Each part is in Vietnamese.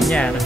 tôi nhà đây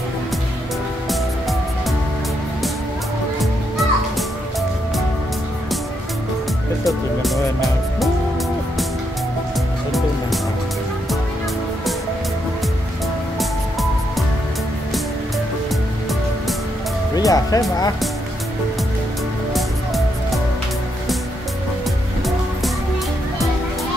cái tôi thì mình nói nào tôi tung mình Ria, xem mà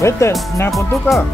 Vete, na puntuk ka?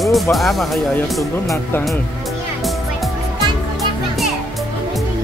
Vợ mà hay giờ tụi nó nặng tăng.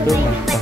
Đúng tăng.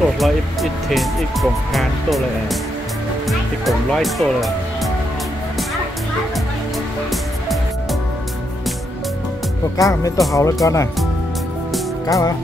Tổ là ít ít ít cổng khan tổ là ít cổng loài tổ là có cá mấy tổ hậu là con này cá hả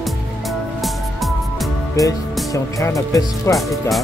về xong khá là về squat ít đó.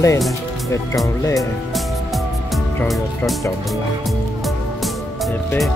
Lê này để trò lê. Trò trò trò một là để bê.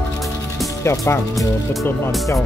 Cho bạn nhiều bữa tôi non cho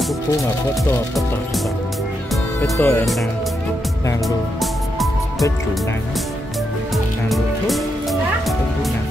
phú phú mà bữa tôi bữa tôi sợ bữa tôi là nàng nàng luôn. Bữa chủ nàng nàng luôn. Chút bữa chủ nàng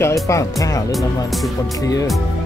cho ai bạn thay hảo lên làm ăn chụp con kia.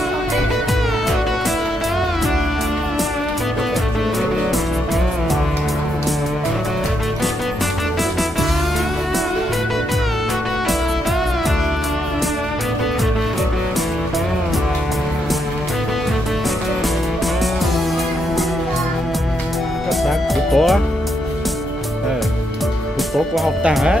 Cụ tổ của học tàng á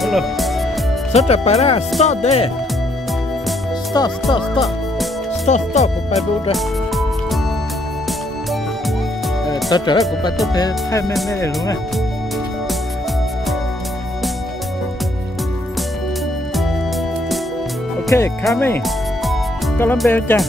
Hello rất là stop there stop stop stop. Stop stop của phải bút ra. Ờ, tao trở lại cũng phải tốt thế. Hai men men đúng không? Ok coming có lắm bèo chăng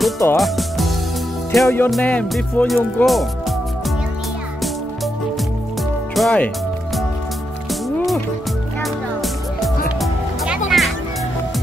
cụ tỏ. Tell your name before you go coi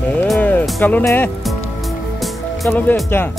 Ừ, kalau nè. Kalau việc chả.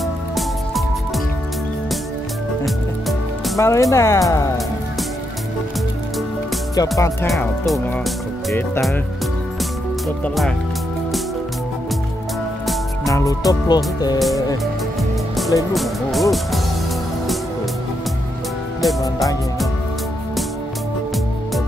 Marina. Cho pan thảo tổ mà có kế ta. Tốt tất là. Nào lù tốt luôn thế lên luôn mà ngủ lên mà đai gì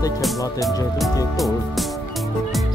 nữa để tới chừng lo tiền chơi tới chế tổ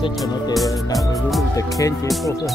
tới chừng nó để nào người luôn luôn để khen chế tổ thôi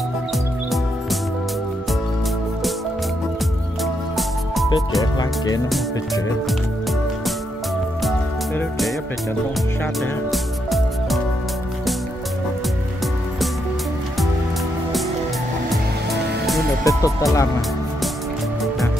bé trẻ lan trẻ nó bé trẻ bé trẻ bé trẻ nó sát đấy nhưng mà bé tốt ta làm à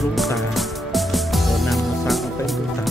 ลูกตาเรานำมาสร้างเอาเป็นลูกตาชอ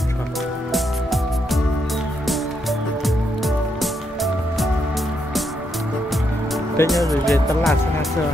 บเป็นยังไงตลาดสนาเสือต้องเกต tới nhớ rồi, về tận là xa xưa.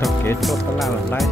Tập kết cho tận là ở đây.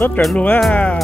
Rất là luôn á.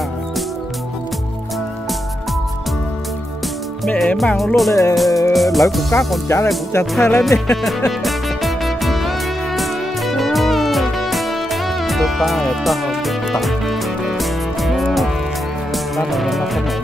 Mẹ mang lô là lỡ cũng cá còn trả lại cũng chả thay lên đi. ta là ta không được tặng ta là nó không nổi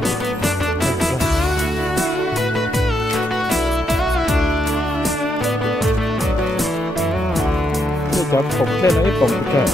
tôi chọn cục trên ấy cục cái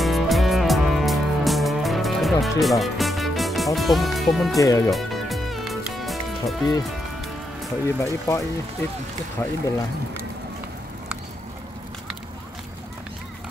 cái còn chi là nó không không muốn chè rồi thôi đi thôi đi bỏ ít ít khỏi ít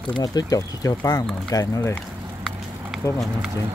tôi mà tới chọc cho băng mà cài nó lên. Có mà nó chuyện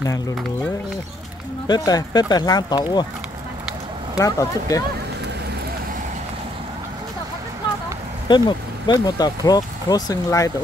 nàng lùa lùa. Bếp bè bếp bè lan tàu lan tàu chút kìa. Bếp một bếp một tàu crossing light tàu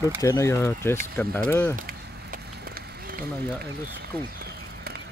lúc trẻ nó giờ trẻ cần đó lúc nó giờ em school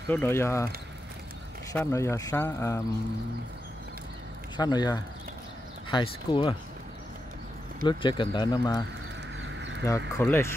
lúc nó giờ sáng nó giờ sáng um, sáng nó giờ high school. Lúc trẻ cần đó nó mà giờ college.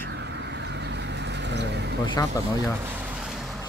Ờ, Rồi sáng tận nó giờ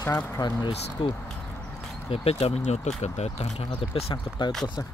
sáng primary school. Để biết cho mình nhiều tôi cần tới tăng ra để biết sang cái tới tôi sang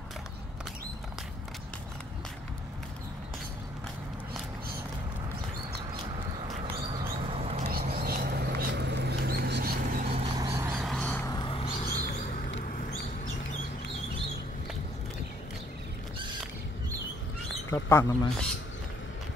nó bằng mà.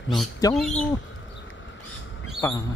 Nó chó. Tặng.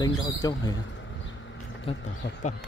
Đánh đó chó này nó tỏ hợp tặng.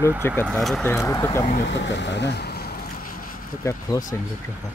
Lúc chỉ cần tới đó thì lúc tôi cho mình tất cần tới nè tất cả closing được rồi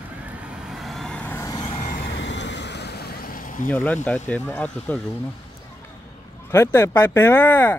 nhiều lần tới thì ở từ từ rủ nó. Thấy tới bài bè.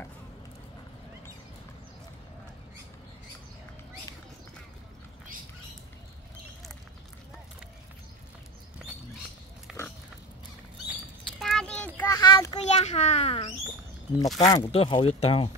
Mà cá của tôi hậu cho tao.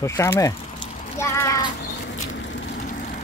Có sao mẹ. Dạ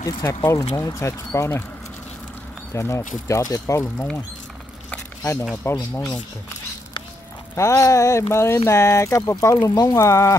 ít xài bao lùm mông, ít xài bao này. Cho nó của chó thì bao lùm mông à hai nó mà bao lùm mông luôn kìa. Hai mà đây nè các bà bao lùm mông à.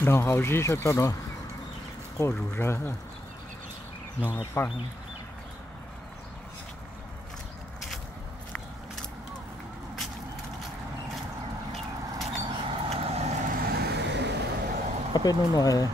Nó hậu gì sao cho nó có rủ rơ. Nó băng các ở bên นู้ nè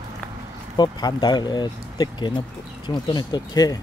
có phản đại để tích kế nó, chúng tôi này tôi kê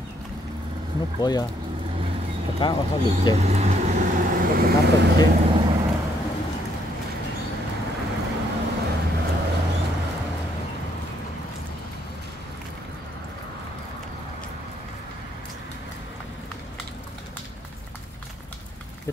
nó bỏ ra ờ, ta ở họ lụi chè ta tôi kê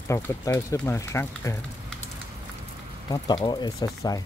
tàu cái tàu sẽ mà sáng cả nó tổ exercise.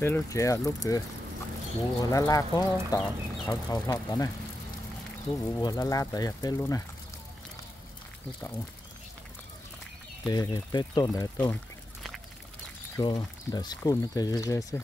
Cái lúc trẻ lúc cái vụ la la có tỏ khẩu khẩu lọt tỏ này. Lúc vụ vụ la la tại tên luôn này lúc tỏ để tên tôn để tôn cho đã school nó tới ra sẽ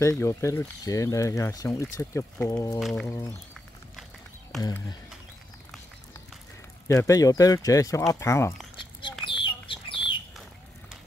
bé yo bé lúc trẻ này ya xong ít sẽ cho po. Giờ bé yo bé lúc trẻ xong áp phẳng rồi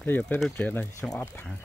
bé giờ bé lúc trẻ này xong áp phẳng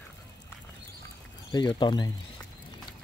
bé giờ tao này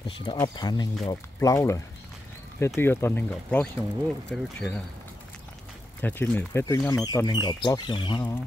nó sẽ áp phẳng nên gặp plau rồi bé bây giờ tao nên gặp plau xong vô bé lúc trẻ này cha chỉ nữa cái tôi nhắc nó toàn nên gặp blog dùng ha nó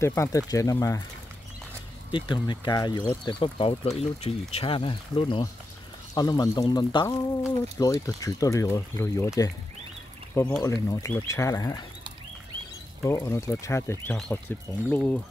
tế ban tế chế mà ít thằng này cà yếu tế bắt bảo lỗi lúc chỉ cha nè lúc nữa. Anh nó mình đồng đồng đó lỗi tôi chỉ tôi liều liều yếu chứ bố mộ lên nó lỗi cha là ha bố nó lỗi cha để cho họ chỉ bóng lu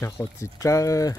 cho họ chỉ chơi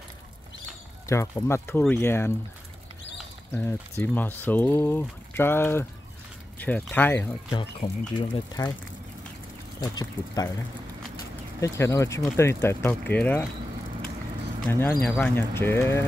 cho có mặt thu riêng. Ờ, chỉ mà số cho trẻ thai họ cho không chỉ về thai ta chỉ bụt tải đó. Thế trẻ nó chỉ một tên tải tàu kế đó. Nhà nhỏ, nhà vang, nhà trẻ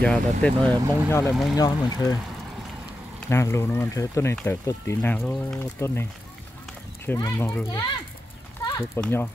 giờ là tên nó mong nhau lại mong nhau mình chơi nàng luôn nó mình chơi tôi này tải tôi tí nàng luôn tôi này chơi mình mong rồi chơi còn nhau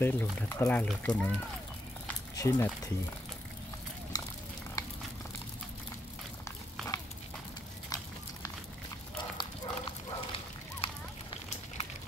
tế luôn thật la luôn cho nó chín là thì.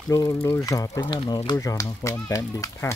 Lô lô giò bên nhau nó, lô giò nó còn bạn bị pha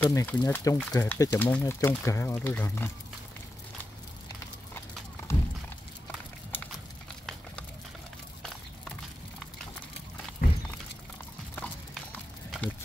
con này cũng nhá, trông cờ bây giờ mong nhá, trông cờ ở lô giò này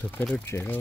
sự cái đó chế đó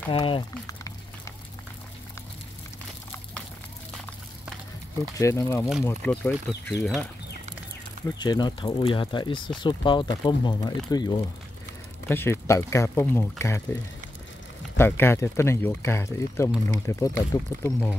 à. Lúc chế nó là một một lột rồi bật trừ ha lúc chế nó thấu ya ta ít số bao, ta bông mồ mà ít tôi vô. Ta chỉ tạo ca bông mồ ca thế tạo ca thì tên này vô ca thì ít tôi mình hùng thì bố tạo tôi bố tôi mồ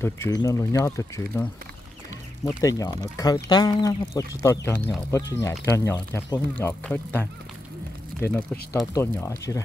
tụt trừ nó lo nhỏ tụt trừ nó một tay nhỏ nó khơi ta bố chú tao cho nhỏ bố chú nhà cho nhỏ, nhà bố nhỏ khơi ta. Để nó bố chú tao to nhỏ chứ đây.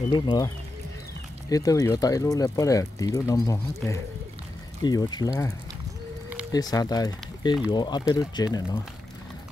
Lúc nữa ít tôi vừa tại lúc là bố là tí lúc nó mỏ hết cái vừa chứ là, ý sáng tay, ý vừa ở bên lúc trên này nó.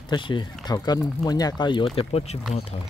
Thế thì thầu cân mua nhà cao vừa thì bố chú mua thầu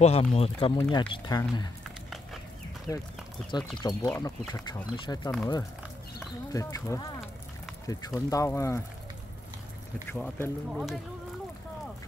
bố hàm mua cái mua nhà chỉ thang này cũng cho chỉ tổng bộ nó cũng chặt chọn mới sai cho nữa để chúa để chúa đau à. Để chúa bên luôn luôn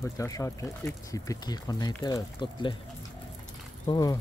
chúa cho sao để ít chỉ bị kia con này thế tốt lên. Ô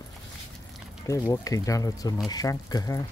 cái bộ kinh ra là cho nó sáng ha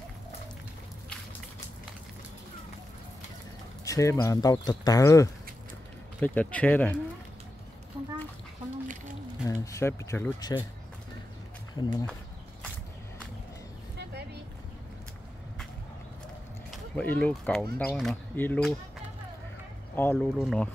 chế mà đau tật tờ. Cái chợ chế này à, sẽ bị chợ lút chế cái nữa này và ilu cậu đâu nó ilu o lu luôn nó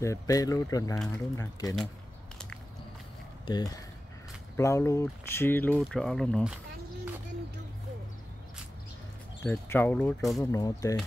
để pe lu trần là luôn là kia nó. Để plau lu, chi lu cho luôn nó để trâu lu cho luôn nó để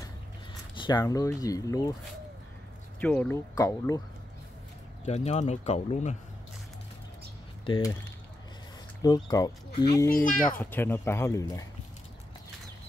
sáng lu gì lu chua lu, cậu lu. Cho nhỏ nó cậu luôn nè để lu, cậu, y nhóc khó chơi nó bao hao lử lại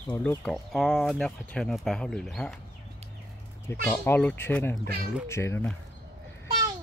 rồi lúa cậu o nhỏ khó chơi nó phải hao lử lại ha thì có o lúa chơi này để lúa chơi nữa nè.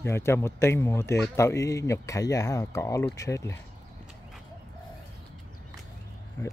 Giờ cho một tên mùa thì tao ý nhục khải ra ha có lúa chết này.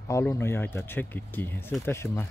O lúc nó giờ cho chết kỳ kỳ, xưa tất xem mà.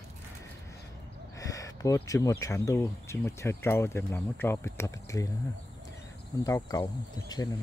Bố chỉ một chán đu chỉ một chơi trâu thì làm một trâu bịt lập bịt lì nữa con đau cậu cho chết nữa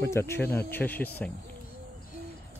bố cho chết là chết xí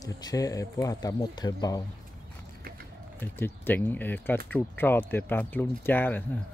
cho chết bố bố tạm một thời bao để chỉ chỉnh ờ, có trụ trò để bán luôn cha rồi ha.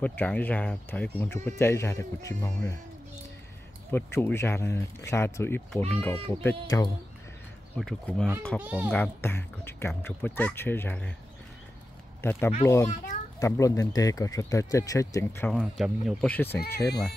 Bớt trắng ra, thấy cũng chụp bớt chạy ra thì cũng chỉ mong rồi. Bớt trụ ra là xa từ ít bộ nên gọi bố bết châu. Bố trụ cũng mà khó quảng gan ta cũng chỉ cảm chụp bớt chạy chơi ra rồi. Ta tắm luôn tắm luôn đến đây có cho ta chết chơi chỉnh không chấm nhiều, bớt sẽ sành chơi mà.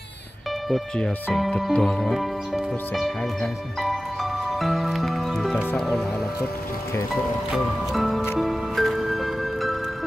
Bớt chỉ là sành thật to đó bớt sành hai hai nhiều sao là là bớt kẻ kể bớt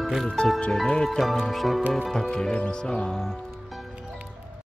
cái là sụt chế đấy, trong sao cái tao kể là sao